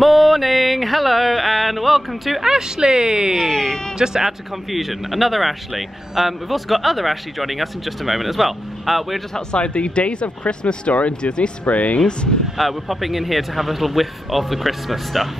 Morning, hello, and welcome to Ashley! Just to add to confusion, another Ashley. Um, we've also got other Ashley joining us in just a moment as well. Uh, we're just outside the Days of Christmas store in Disney Springs. Uh, we're popping in here to have a little whiff of the Christmas stuff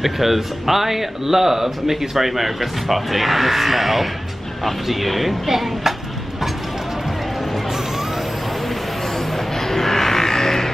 because I love Mickey's Very Merry Christmas Party and the smell after you.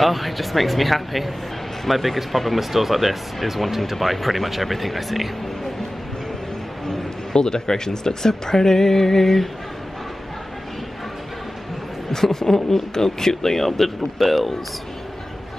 Oh, it just makes me happy. My biggest problem with stores like this is wanting to buy pretty much everything I see. All the decorations look so pretty. look how cute they are, the little bells.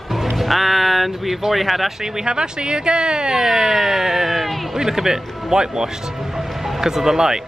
And we've already had Ashley, we have Ashley again! We look a bit whitewashed because of the light.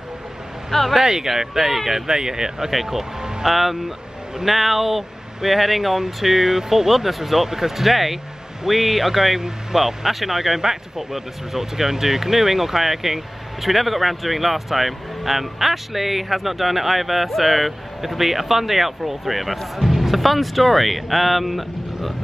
Oh, right. There you go, there you go, there you're here. Okay, cool. Um, now we're heading on to Fort Wilderness Resort because today we are going, well, Ashley and I are going back to Fort Wilderness Resort to go and do canoeing or kayaking, which we never got around to doing last time. And Ashley has not done it either, so it'll be a fun day out for all three of us. It's a fun story. Um,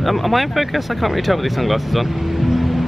am, am I in focus? I can't really tell with these sunglasses on.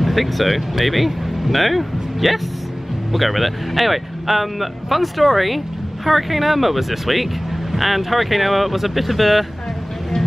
I think so, maybe? No? Yes? We'll go with it. Anyway, um, fun story. Hurricane Irma was this week, and Hurricane Irma was a bit of a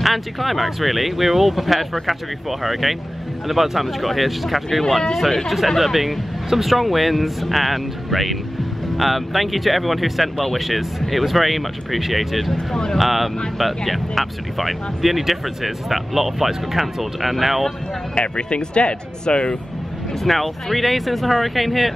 anticlimax really. We were all prepared for a category 4 hurricane and by the time that you got here it's just category 1 so it just ended up being some strong winds and rain. Um, thank you to everyone who sent well wishes. It was very much appreciated. Um, but yeah, absolutely fine. The only difference is that a lot of flights got cancelled and now everything's dead. So it's now three days since the hurricane hit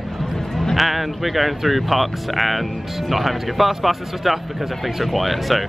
and we're going through parks and not having to get fast passes for stuff because everything's so quiet. So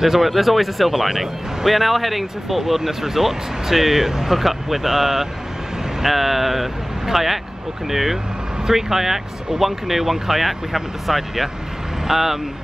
there's always, there's always a silver lining. We are now heading to Fort Wilderness Resort to hook up with a, a kayak or canoe, three kayaks or one canoe, one kayak. We haven't decided yet. Um,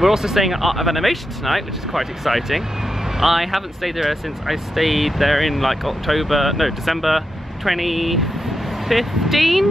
we're also staying at Art of Animation tonight, which is quite exciting. I haven't stayed there since I stayed there in like October, no, December 2015,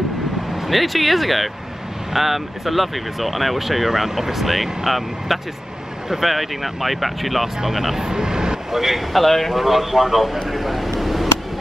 nearly two years ago. Um, it's a lovely resort and I will show you around obviously. Um, that is providing that my battery lasts long enough. Okay. Hello.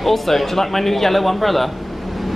Also, do you like my new yellow umbrella?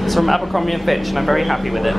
It's from Abercrombie and Fitch and I'm very happy with it.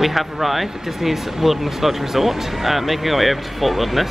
We have arrived at Disney's Wilderness Lodge Resort, uh, making our way over to Fort Wilderness.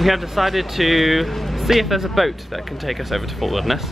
We have decided to see if there's a boat that can take us over to Fort Wilderness.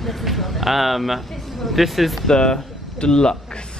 Um, this is the deluxe.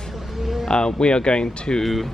Uh, we are going to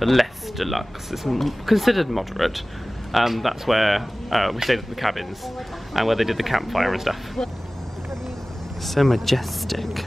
the less deluxe. It's m- considered moderate. Um, that's where uh, we stayed at the cabins and where they did the campfire and stuff. So majestic.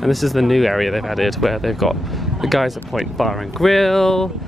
And this is the new area they've added where they've got the Geyser Point Bar and Grill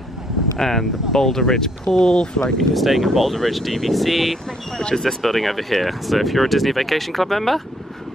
and the Boulder Ridge Pool for like if you're staying at Boulder Ridge DVC, which is this building over here. So if you're a Disney Vacation Club member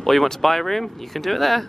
or you want to buy a room, you can do it there.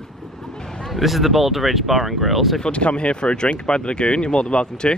This is the Boulder Ridge Bar and Grill, so if you want to come here for a drink by the lagoon, you're more than welcome to.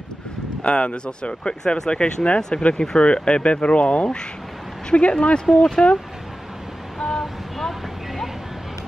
Um, there's also a quick service location there, so if you're looking for a beverage, should we get nice water?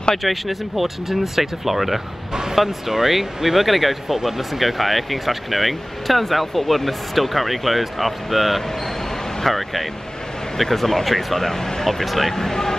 Hydration is important in the state of Florida. Fun story, we were going to go to Fort Wilderness and go kayaking slash canoeing. Turns out Fort Wilderness is still currently closed after the hurricane because a lot of trees fell down, obviously.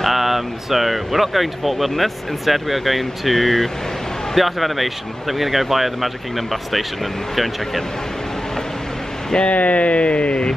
Um, so we're not going to Fort Wilderness, instead we are going to the Art of Animation. I think we're going to go via the Magic Kingdom bus station and go and check in. Yay!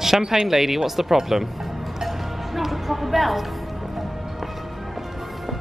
Champagne lady, what's the problem? It's not a proper bell.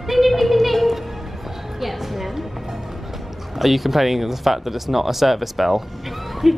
Ding ding ding ding ding. Yes, ma'am. Are you complaining of the fact that it's not a service bell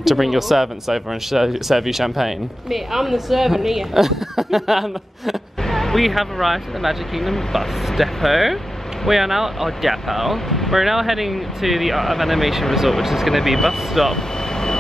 to bring your servants over and serve you champagne? Mate, I'm the servant here. we have arrived at the Magic Kingdom bus depot. We are now, or depot, we're now heading to the Art of Animation Resort, which is going to be bus stop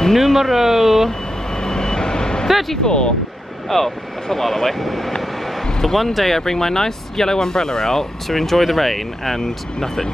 numero 34. Oh, that's a while away. The one day I bring my nice yellow umbrella out to enjoy the rain and nothing.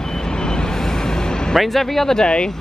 Rains every other day,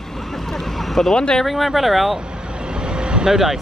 but the one day I bring my umbrella out, no dice.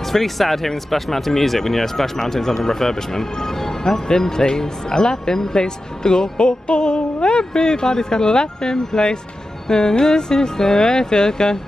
It's really sad hearing the Splash Mountain music when you know Splash Mountain's under refurbishment. Laughing place, a laughing place to go. Oh, oh, everybody's got a laughing place. And this is the way to go.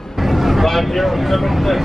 Five zero seven six.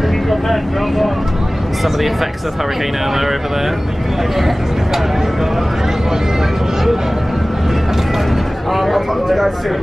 Can you go back, drop off? Some of the effects of Hurricane Irma over there. I'll talk to you guys soon.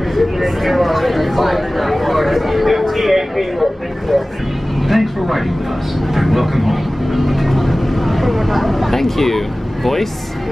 Fifty-eight people. Thanks for riding with us, and welcome home. Thank you, voice. Some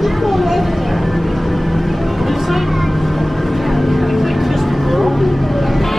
people live here.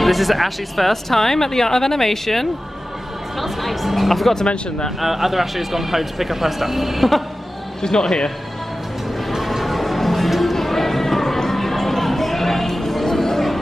This is Ashley's first time at the Art of Animation. smells nice. I forgot to mention that uh, other Ashley has gone home to pick up her stuff. She's not here.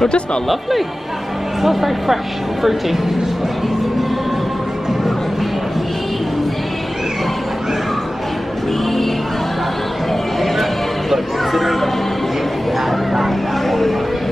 It does smell lovely. It smells very fresh fruity.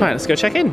Right, let's go check in.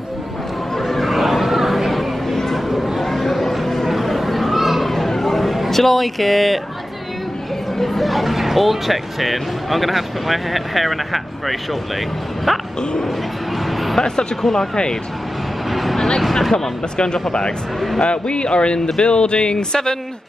Do you like it? All checked in. I'm gonna have to put my ha- hair in a hat very shortly. That, that is such a cool arcade. I like that. Come on, let's go and drop our bags. Uh, we are in the building seven,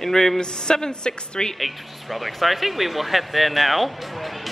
in rooms 7638, which is rather exciting. We will head there now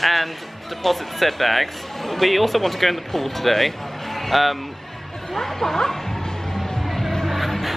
and deposit said bags. We also want to go in the pool today. Um,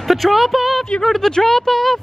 the drop off! You go to the drop off!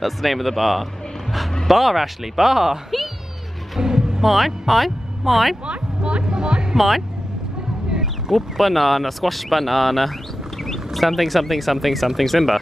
That's the name of the bar. Bar, Ashley, bar. Mine, mine, mine, mine, What? What? mine. Whoop banana, squash banana. Something, something, something, something, Simba.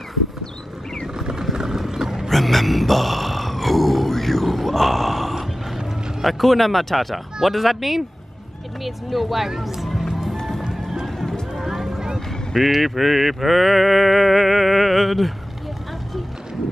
Remember who you are. Hakuna Matata. What does that mean? It means no worries. Be prepared.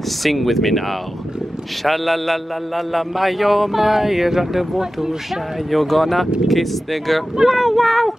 Sing with me now. Sha la la la la la my oh my rendezvous to shy. You're gonna kiss the girl. Wow wow.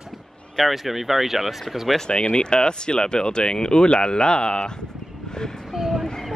Gary's gonna be very jealous because we're staying in the Ursula building. Ooh la la.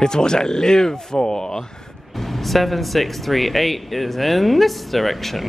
It's what I live for. 7638 is in this direction.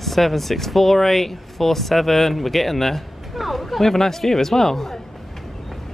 7648, 47, we're getting there. Oh, We have a nice view as well.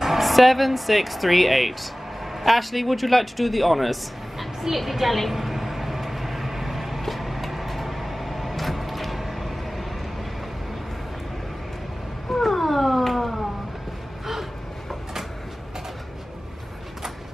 7638. Ashley, would you like to do the honours? Absolutely, darling.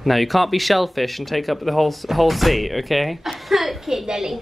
No, you can't be shellfish and take up the whole whole sea, okay? okay, darling.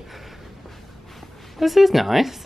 This is nice.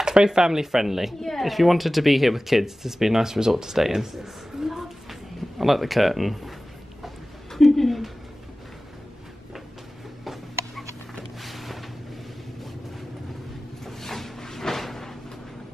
It's very family friendly. Yeah. If you wanted to be here with kids, this would be a nice resort to stay in. I like the curtain.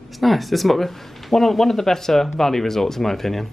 it's nice. It's one of, one of the better value resorts in my opinion.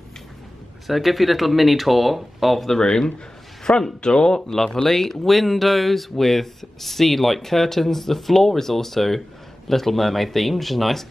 So I'll give you a little mini tour of the room. Front door, lovely. Windows with sea-like curtains. The floor is also Little Mermaid themed, which is nice.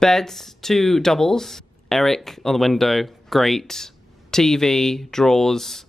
Beds, two doubles. Eric on the window, great. TV, drawers,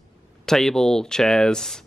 table, chairs.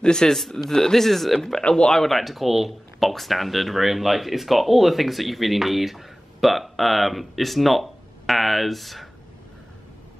This is th- this is what I would like to call bog standard room. Like it's got all the things that you really need, but um, it's not as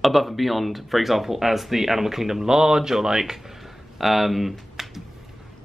above and beyond, for example, as the Animal Kingdom Lodge or like um,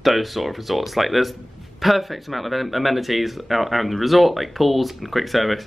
those sort of resorts. Like there's perfect amount of amenities out, out in the resort, like pools and quick service,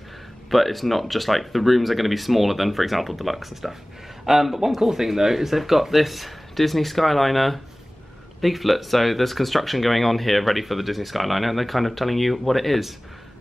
but it's not just like the rooms are going to be smaller than, for example, deluxe and stuff. Um, but one cool thing though is they've got this Disney Skyliner leaflet. So there's construction going on here, ready for the Disney Skyliner, and they're kind of telling you what it is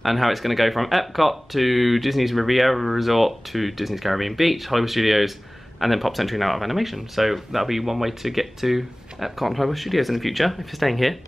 and how it's going to go from Epcot to Disney's Riviera Resort to Disney's Caribbean Beach, Hollywood Studios, and then Pop Century now Art of Animation. So that'll be one way to get to Epcot and Hollywood Studios in the future if you're staying here.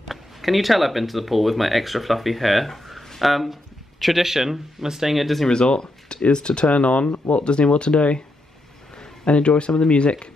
Can you tell I've been to the pool with my extra fluffy hair? Um, tradition when staying at Disney Resort is to turn on Walt Disney World today and enjoy some of the music.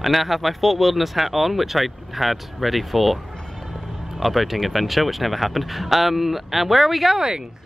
I now have my Fort Wilderness hat on, which I had ready for our boating adventure, which never happened. Um, and where are we going?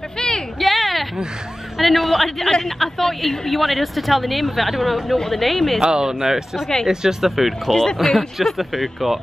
For food. Yeah. I don't know. I, didn't, I, didn't, I thought you, you wanted us to tell the name of it. I don't know what the name is. Oh no, it's just Okay. it's just the food court. Just the food. just the food court.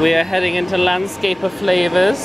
We are heading into Landscape of Flavors.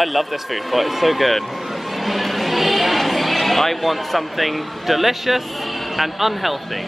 I love this food court, it's so good. I want something delicious and unhealthy.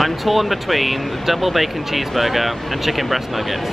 I'm torn between double bacon cheeseburger and chicken breast nuggets.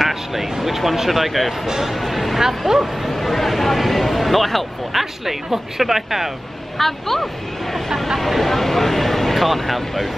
Ashley, which one should I go for? Have both. Not helpful. Ashley, what should I have? Have both. Can't have both.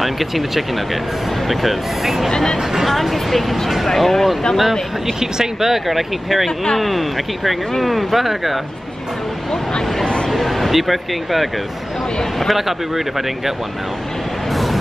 I'm getting the chicken nuggets because. And then Angus bacon cheeseburger. Oh no! bacon. You keep saying burger, and I keep hearing mmm. I keep hearing mmm burger. Both Are you both getting burgers? Oh yeah. I feel like I'd be rude if I didn't get one now.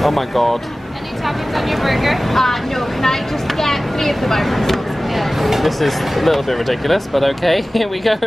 Oh my god! Any toppings on your burger? Uh, no, can I just get three of the barbecue sauce? Yeah. This is a little bit ridiculous, but okay. Here we go.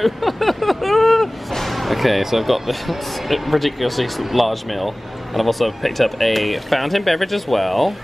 okay, so I've got this ridiculously large meal, and I've also picked up a fountain beverage as well.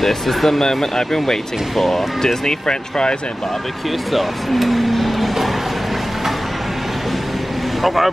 This is the moment I've been waiting for. Disney French fries and barbecue sauce. Okay.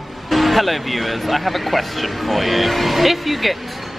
Hello viewers, I have a question for you. If you get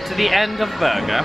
to the end of burger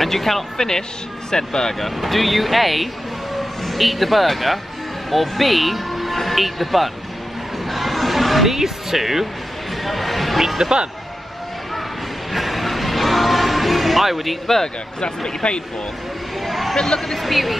and you cannot finish said burger, do you A, eat the burger, or B, eat the bun? These two eat the bun. I would eat the burger, because that's what you paid for. But look at this beauty.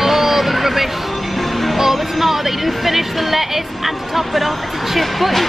Oh, the rubbish. The tomato that you didn't finish the lettuce and to top it off, it's a chip button.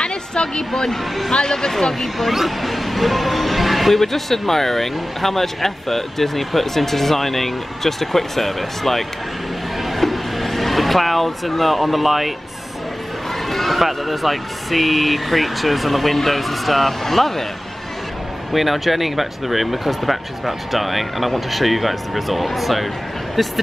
And a soggy bun. I love a soggy bun. We were just admiring how much effort Disney puts into designing just a quick service, like the clouds in the on the lights, the fact that there's like sea creatures on the windows and stuff. Love it. We're now journeying back to the room because the battery's about to die and I want to show you guys the result. So this is the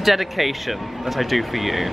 dedication that I do for you.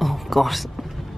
Oh gosh.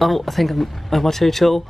Oh, I think I'm, am I too tall?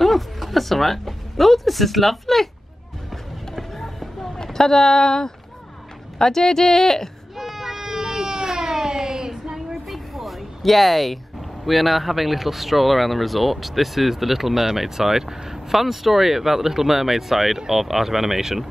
Oh, that's alright. Oh, this is lovely. Ta-da! I did it! Now you're a big boy. Yay! We are now having a little stroll around the resort. This is the Little Mermaid side. Fun story about the Little Mermaid side of Art of Animation.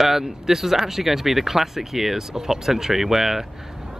Um, this was actually going to be the classic years of Pop Century where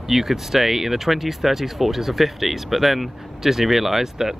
you could stay in the 20s, 30s, 40s or 50s but then Disney realised that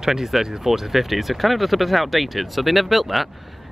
20s, 30s, 40s, 50s are kind of a little bit outdated so they never built that.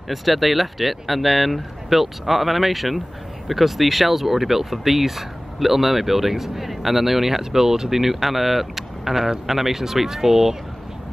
Instead they left it and then built Art of Animation because the shells were already built for these Little Mermaid buildings and then they only had to build the new Anna, Anna animation suites for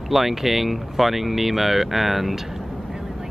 Lion King, Finding Nemo and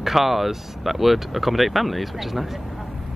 cars that would accommodate families which is nice.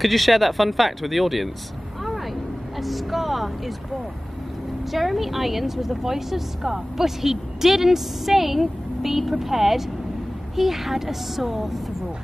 Could you share that fun fact with the audience? Alright, a Scar is born. Jeremy Irons was the voice of Scar, but he didn't sing Be Prepared. He had a sore throat.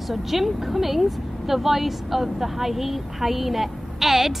So Jim Cummings, the voice of the hy- hyena Ed,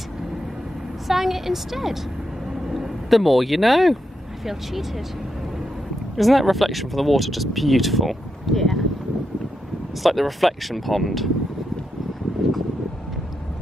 sang it instead. The more you know. I feel cheated. Isn't that reflection from the water just beautiful? Yeah. It's like the reflection pond.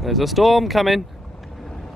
There's a storm coming,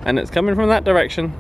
and it's coming from that direction.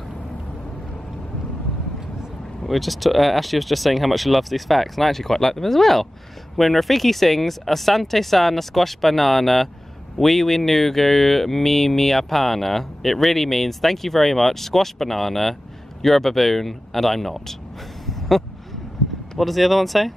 We just uh, Ashley was just saying how much she loves these facts, and I actually quite like them as well. When Rafiki sings "Asante sana squash banana, wiwi nugu mi mi apana," it really means "Thank you very much, squash banana. You're a baboon, and I'm not." what does the other one say?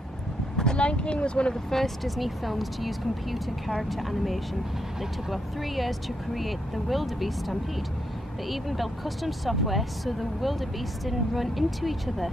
The Lion King was one of the first Disney films to use computer character animation, it took about three years to create the Wildebeest Stampede. They even built custom software so the wildebeest didn't run into each other.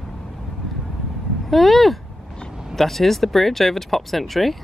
Ah, that is the bridge over to Pop Century.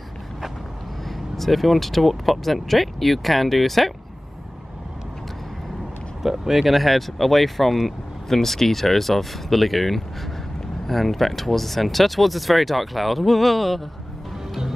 So if you wanted to walk to Pop Century, you can do so. But we're going to head away from the mosquitoes of the lagoon and back towards the centre, towards this very dark cloud. Whoa.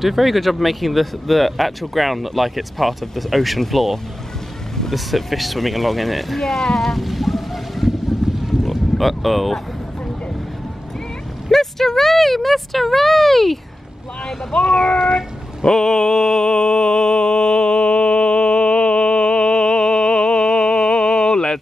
Do a very good job of making the, the actual ground look like it's part of the ocean floor. With the fish swimming along in it. Yeah. Uh oh. Mr. Mr. Ray! Mr. Ray! Climb aboard! Oh,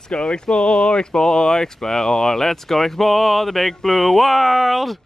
let's go explore, explore, explore. Let's go explore the big blue world.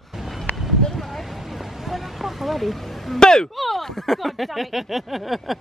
Already. Boo! Oh, God damn it.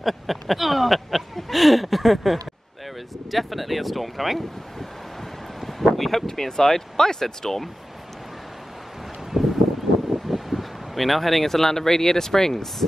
Oh. There is definitely a storm coming. We hope to be inside by said storm. We're now heading into the land of Radiator Springs.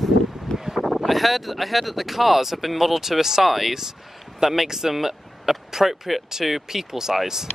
I heard I heard that the cars have been modelled to a size that makes them appropriate to people size.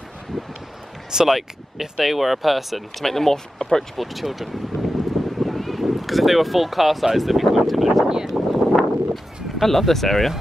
So like if they were a person, to make them more approachable to children. Because if they were full car size, they'd be quite intimidating. Yeah. I love this area.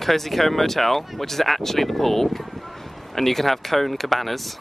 Cozy Cone Motel, which is actually the pool, and you can have cone cabanas.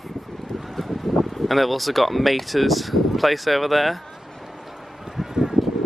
And they've also got Mater's place over there,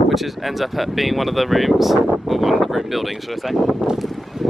which is, ends up at being one of the rooms, or one of the room buildings, should I say.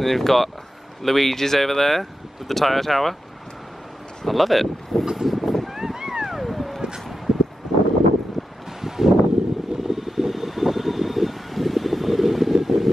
And you've got Luigi's over there with the tire tower. I love it.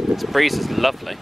This breeze is lovely.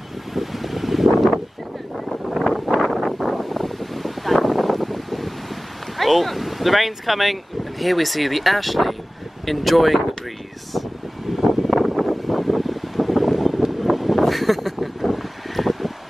Oh, the rain's coming. And here we see the Ashley enjoying the breeze.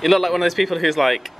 you look like one of those people who's like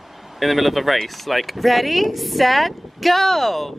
in the middle of a race, like ready, set, go.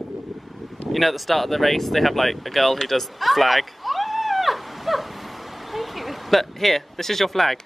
You know, at the start of the race, they have like a girl who does flag. Thank you. Look, here, this is your flag.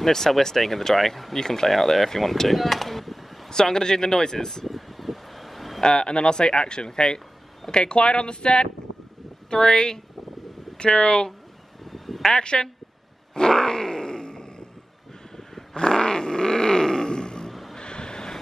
Notice how we're staying in the dry. You can play out there if you want to. So I'm gonna do the noises. Uh, and then I'll say action, okay? Okay, quiet on the set. Three, two, action.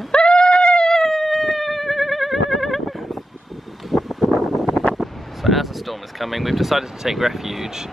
So as the storm is coming, we've decided to take refuge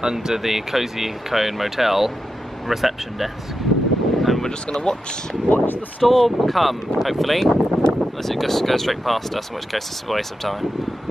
under the Cozy Cone Motel reception desk. And we're just gonna watch watch the storm come, hopefully. Unless it just goes straight past us, in which case it's a waste of time.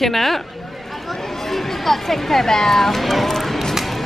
What you looking at? We've got Tinkerbell.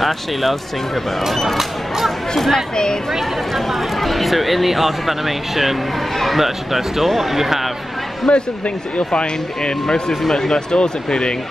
Ashley loves Tinkerbell. She's my fave. So in the Art of Animation merchandise store, you have most of the things that you'll find in most of the merchandise stores, including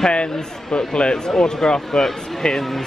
pens, booklets, autograph books, pins,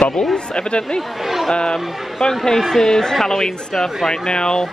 bubbles, evidently. Um, phone cases, Halloween stuff right now.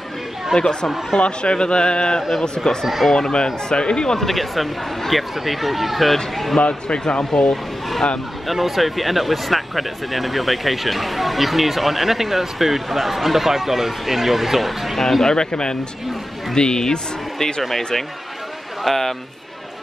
They've got some plush over there. They've also got some ornaments. So if you wanted to get some gifts for people, you could. Mugs, for example. Um, and also, if you end up with snack credits at the end of your vacation, you can use it on anything that's food that's under five dollars in your resort. And I recommend these. These are amazing. Um,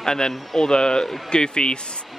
and then all the Goofy,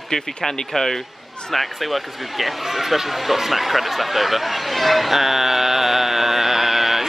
Goofy Candy Co. snacks. They work as good gifts, especially if you've got snack credits left over. Uh,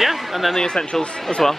yeah, and then the essentials as well.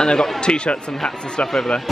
And they've got t-shirts and hats and stuff over there.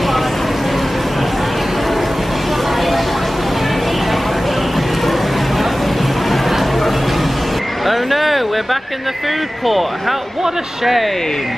Oh no, we're back in the food court. How? What a shame.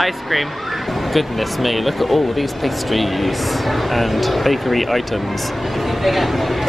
Ice cream. Goodness me, look at all these pastries and bakery items.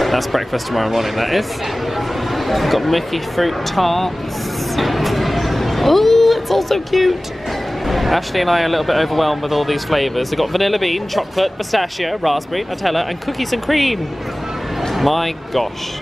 That's breakfast tomorrow morning, that is. We've got Mickey fruit tarts. Oh, it's all so cute. Ashley and I are a little bit overwhelmed with all these flavours. They've got vanilla bean, chocolate, pistachio, raspberry, Nutella, and cookies and cream. My gosh.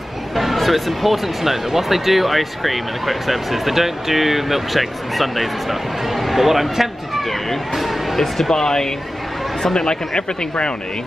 So it's important to note that whilst they do ice cream in the quick services, they don't do milkshakes and sundaes and stuff. But what I'm tempted to do is to buy something like an everything brownie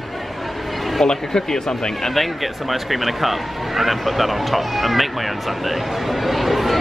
or like a cookie or something and then get some ice cream in a cup and then put that on top and make my own sundae.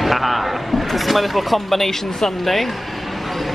Haha. This is my little combination sundae.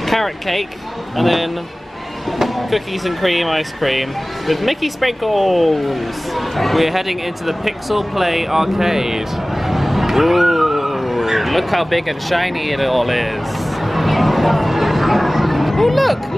Carrot cake and then cookies and cream ice cream with Mickey sprinkles. We're heading into the Pixel Play arcade. Ooh, look how big and shiny it all is.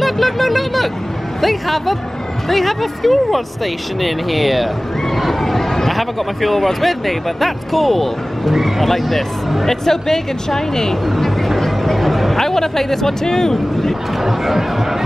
Look, look, look, look, look! They have a they have a fuel rod station in here. I haven't got my fuel rods with me, but that's cool. I like this. It's so big and shiny. I want to play this one too.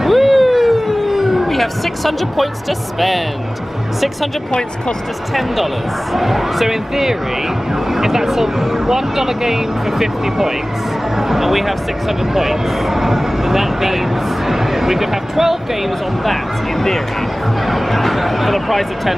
Woo! We have 600 points to spend. 600 points cost us $10. So in theory, if that's a $1 game for 50 points, and we have 600 points, then that means we could have 12 games on that, in theory, for the price of $10,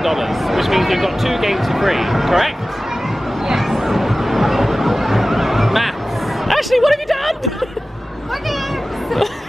which means we've got two games for free, correct? Yes. Maths. Ashley, what have you done?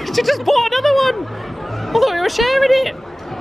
she just bought another one! I thought we were sharing it!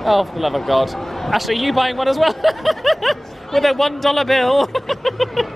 Oh, for the love of God. Ashley, are you buying one as well? With a one dollar bill.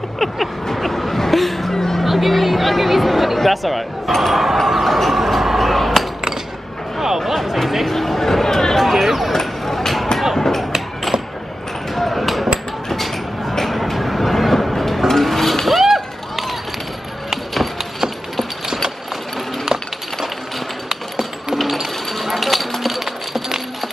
I'll give you, I'll give you some money. That's alright. Oh, well that was easy. Thank you.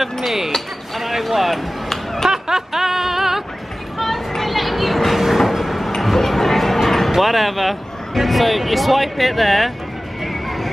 Of me, and I won. You. Whatever. So you swipe it there,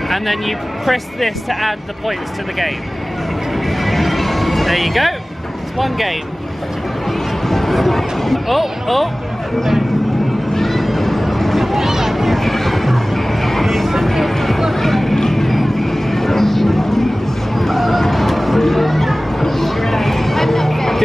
and then you press this to add the points to the game. There you go. It's one game. Oh, oh.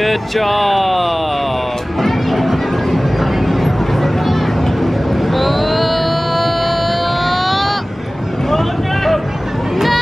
Good job. Oh, no!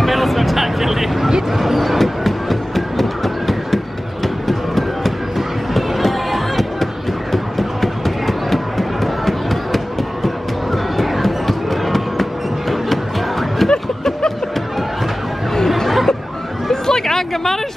Middle spectacularly.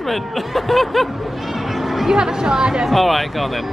Management. You have a shot, Adam. All right, go on then.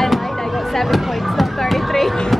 I lied, I got seven points, not 33.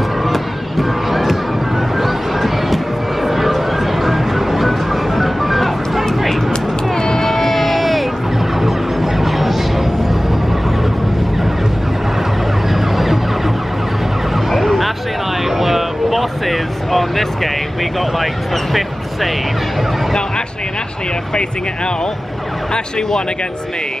Won against me,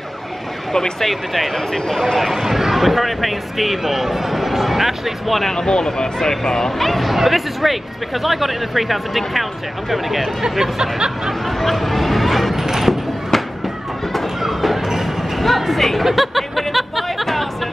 but we saved the day. That was the important thing. We're currently playing skee ball. Ashley's one out of all of us so far. But this is rigged because I got it in the 3000, didn't count it. I'm going again. Riverside. Whoopsie! It went in the 5000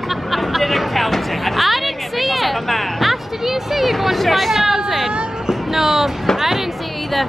didn't count it. I didn't see it. I'm a man. Ash, did you see you going to 5,000? No, I didn't see it either.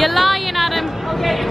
You're lying, Adam. Okay,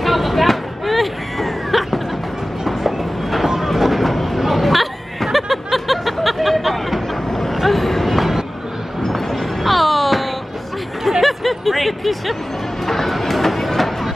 oh.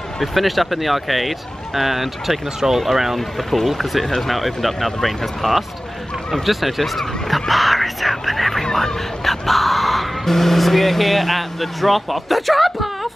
We've finished up in the arcade and taken a stroll around the pool because it has now opened up now the rain has passed. I've just noticed the bar is open, everyone. The bar. So we are here at the drop off. The drop off.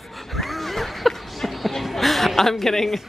I'm getting,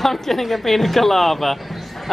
I'm getting a pina colada,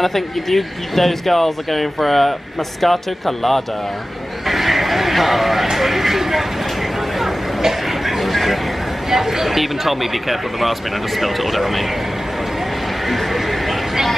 and I think you, you, those girls are going for a Moscato colada. He even told me be careful of the raspberry and I just spilled it all down me.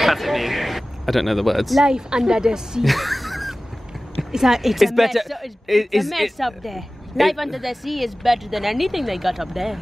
Classic me. I don't know the words. Life under the sea. it's a, it's, It's a better- mess, it's, it- it's a mess it- up there. Life under the sea is better than anything they got up there.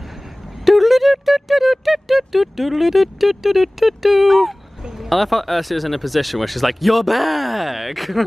I love how Ursula's in a position where she's like, Your bag! Boo!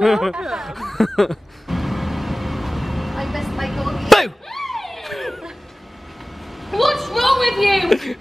What's wrong with you?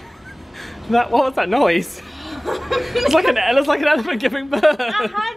That, what was that noise? It's like an it looks like an elephant giving birth. I had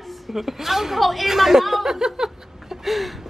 alcohol in my mouth.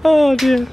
Oh dear.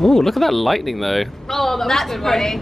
Oh, look at that lightning though. Oh, that that's pretty.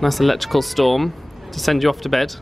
Nice electrical storm to send you off to bed.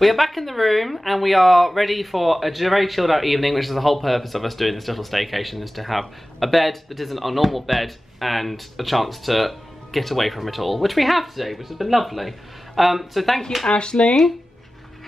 We are back in the room and we are ready for a very chilled out evening, which is the whole purpose of us doing this little staycation, is to have a bed that isn't our normal bed and a chance to get away from it all, which we have today, which has been lovely. Um, so thank you, Ashley.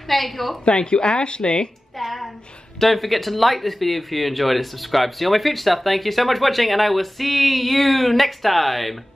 Thank you. Thank you, Ashley. Damn. Don't forget to like this video if you enjoyed it, subscribe to see all my future stuff. Thank you so much for watching and I will see you next time.